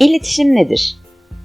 İletişim nedir?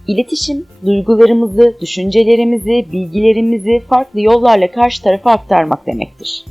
İletişim, duygularımızı, düşüncelerimizi, bilgilerimizi farklı yollarla karşı tarafa aktarmak demektir.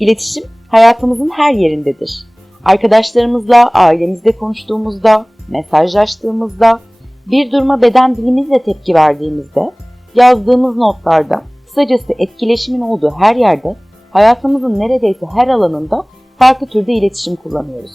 İletişim, hayatımızın her yerindedir. Arkadaşlarımızla, ailemizle konuştuğumuzda, mesajlaştığımızda, bir duruma beden dilimizle tepki verdiğimizde, yazdığımız notlarda, kısacası etkileşimin olduğu her yerde, hayatımızın neredeyse her alanında farklı türde iletişim kullanıyoruz.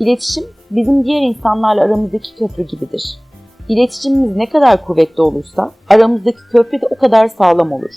İletişim bizim diğer insanlarla aramızdaki köprü gibidir. İletişimimiz ne kadar kuvvetli olursa aramızdaki köprü de o kadar sağlam olur.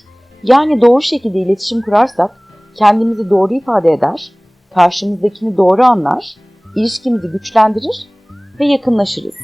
Yani doğru şekilde iletişim kurarsak kendimizi doğru ifade eder, karşımızdakini doğru anlar, ilişkimizi güçlendirir ve yakınlaşırız.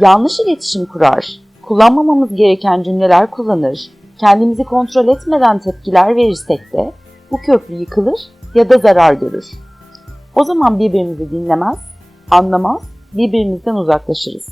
Yanlış iletişim kurar, kullanmamamız gereken cümleler kullanır, kendimizi kontrol etmeden tepkiler verirsek de bu köprü yıkılır ya da zarar görür. O zaman birbirimizi dinlemez, anlamaz, birbirimizden uzaklaşırız.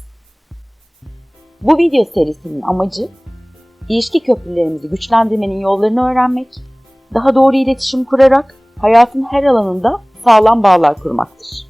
Bu video serisinin amacı ilişki köprülerimizi güçlendirmenin yollarını öğrenmek, daha doğru iletişim kurarak hayatın her alanında sağlam bağlar kurmaktır.